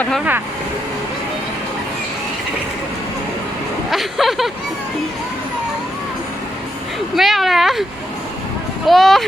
ขอโทษค่ะ ไม่เอาแล้ว โอ้ย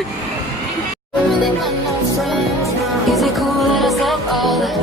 Is it cool that I said all that?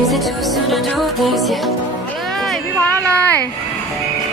Is it too soon to do this yet? เลยพี่พอสเลย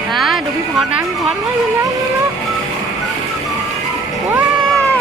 นะดูพี่พอสนะพี่พอสเลยเร็วเร็วเร็วว้า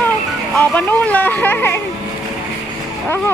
วออกมานู่นเลยโอ้โห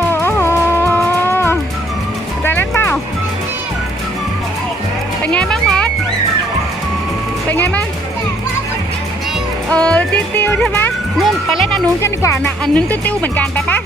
ติ้วใช่ไหมนุ่นไปเล่นอันนู้นกันดีกว่านะอันนู้นติ้วติ้วเหมือนกันไปปะ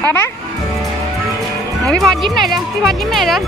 ไปปะไหนพี่พอดยิ้มหน่อยเลยพี่พอดยิ้มหน่อยเลย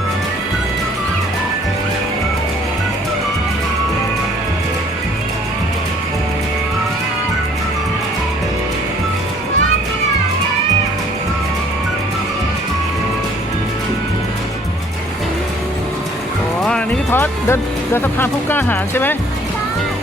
อ๋ออันนี้พี่ทอดเดินเดินสะพานผู้กล้าหาญใช่ไหม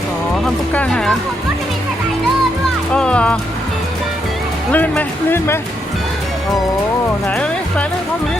อ๋อทำผู้กล้าหาญผมก็จะมีสไลเดอร์ด้วยเออลื่นไหมลื่นไหมโอ้ไหนเอาดิใส่เลยพ่อดูดิ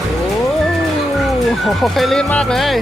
โอ้โหลื่นมากเลย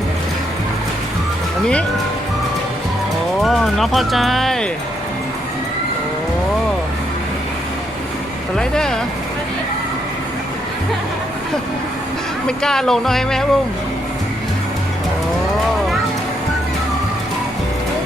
อันนี้ โอ้น้องพอใจ โอ้สไลเดอร์เหรอ ไม่กล้าลงน้อยแม่บุ้มโอ้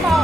โอ้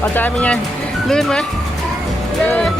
เอาใจเป็นไง ลื่นไหมลื่น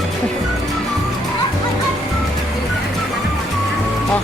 อ๋อ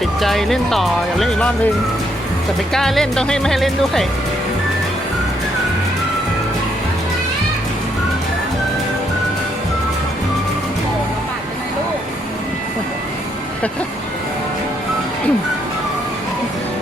ติดใจเล่นต่ออยากเล่นอีกรอบนึง แต่ไม่กล้าเล่นต้องให้แม่เล่นด้วย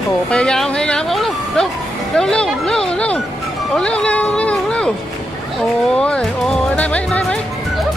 โอ้พยายามพยายามเอาเร็วเร็วเร็วเร็วเร็วเร็วโอ้เร็วเร็วเร็วเร็วโอ้ยโอ้ยได้ไหมได้ไหม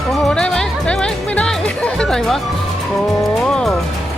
โอ้โหได้ไหมได้ไหมไม่ได้ไหนวะโอ้โอ้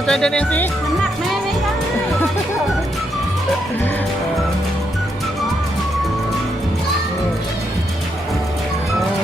เอามาใจเดินเองสิน้ำหนักแม่ไม่ได้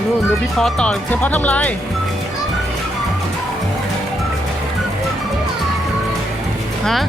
นู่นดูพี่พอต่อเชฟพอทำไรฮะ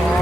อ๋อ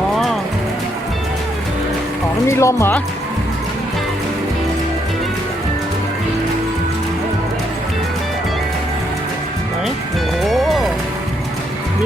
อ๋อมันมีลมเหรอ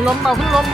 ลมเป่าขึ้นลม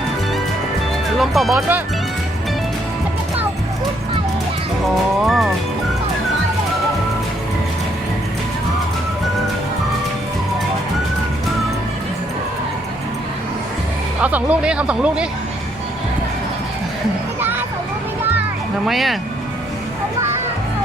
ลมเป่าบอลด้วยมันจะเป่าขึ้นไปอะอ๋อ เอาสองลูกนี้ทำสองลูกนี้ไม่ได้เขาก็ไม่ได้ทำไมอะเพราะว่าเขา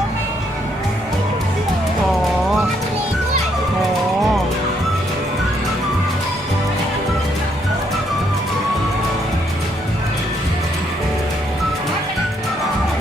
อ๋อ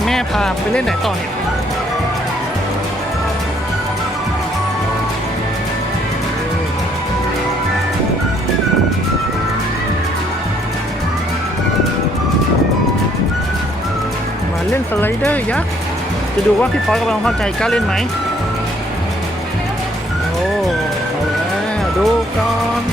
แม่พาไปเล่นไหนต่อเนี่ยมาเล่นสไลเดอร์ยักษ์จะดูว่าพี่พอยกับน้องเข้าใจกล้าเล่นไหมโอ้เอาแล้วดูก่อน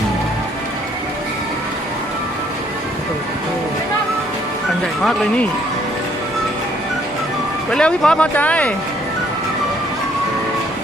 อันใหญ่มากเลยนี่ ไปเร็วพี่พอพอใจ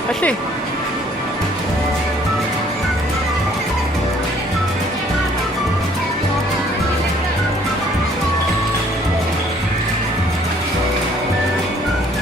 ไปสิ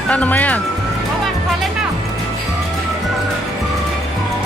อ้าวทำไมอะเพราะว่าเขาเล่นเปล่า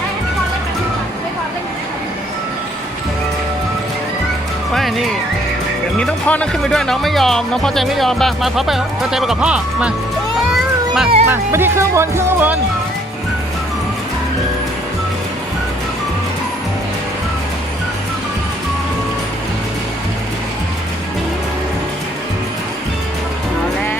ให้พี่พอเล่นกันดีกว่าให้พอเล่นไม่นี่ อย่างนี้ต้องพ่อนั่งขึ้นไปด้วยน้องไม่ยอมน้องพอใจไม่ยอมไปมาพ่อไปพอใจไปกับพ่อมามามาไม่ที่เครื่องบนเครื่องบน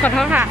ขอโทษค่ะ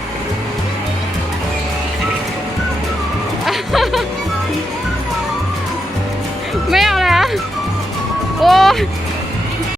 ไม่เอาแล้ว โอ้